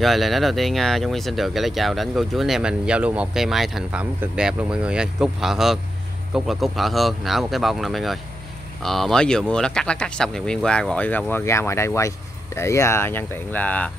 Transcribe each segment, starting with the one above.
Rồi lời nói đầu tiên à, uh, Trong Nguyên xin được cái lời chào đến cô chú anh em mình giao lưu một cây mai thành phẩm cực đẹp luôn mọi người ơi. Cúc họ hơn Cúc là cúc họ hơn nở một cái bông nè mọi người. Ờ, Mới vừa mưa nó cắt nó cắt xong thì Nguyên qua gọi ra, ra ngoài đây quay Để uh, nhân tiện là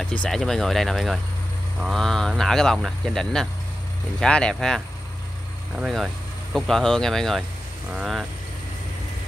uh, chia sẻ cho mọi người đây nè mọi người. Ờ, Nở cái bông nè trên đỉnh nè. Nhìn khá đẹp ha. Đó mọi người Cúc họ hơn nha mọi người. Đó.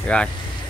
Rồi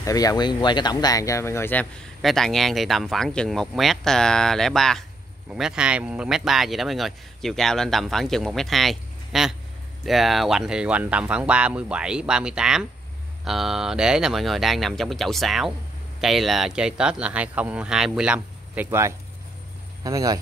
thì bây giờ Nguyên quay cái tổng tàn cho mọi người xem. Cái tàn ngang thì tầm khoảng chừng một mét lẻ ba một mét hai một mét ba gì đó mọi người. Chiều cao lên tầm khoảng chừng một mét hai ha. À, hoành thì hoành tầm khoảng 37 38 à, đế nè mọi người đang nằm trong cái chậu sáo. Cây là chơi Tết là 2025 tuyệt vời. Đó mọi người.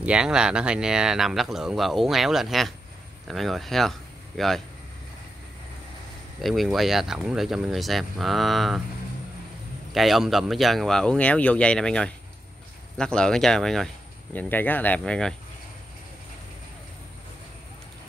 Dáng là nó hơi nằm lắc lượng và uốn éo lên ha. Đấy, mọi người thấy không? Rồi. Để nguyên quay ra tổng để cho mọi người xem. Đó. cây ôm tùm hết trơn và uốn éo vô dây nè mọi người lắc lượng hết trơn mọi người. Nhìn cây rất là đẹp mọi người.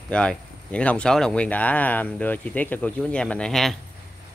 Rồi, những cái thông số đồng nguyên đã um, đưa chi tiết cho cô chú anh em mình này ha.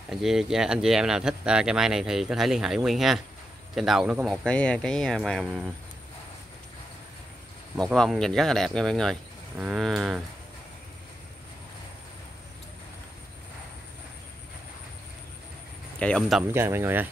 Anh chị anh chị em nào thích uh, cây mai này thì có thể liên hệ với nguyên ha. Trên đầu nó có một cái cái mà một cái bông nhìn rất là đẹp nha mọi người. À. cây um tùm cho mọi người ơi.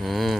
Ừ.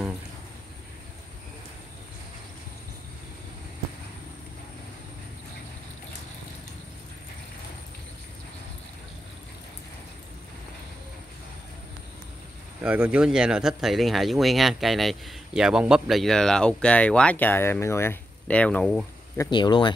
rồi con chú anh chị nào thích thì liên hệ với Nguyên ha. Cây này giờ bông búp là, là ok quá trời mọi người ơi. Đeo nụ rất nhiều luôn rồi.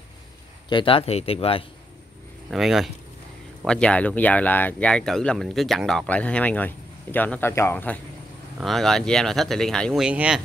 Chơi Tết thì tuyệt vời. Này mọi người. Quá trời luôn. Bây giờ là gai cử là mình cứ chặn đọt lại thôi ha mọi người. Cho nó to tròn thôi rồi anh chị em nào thích thì liên hệ với Nguyên ha.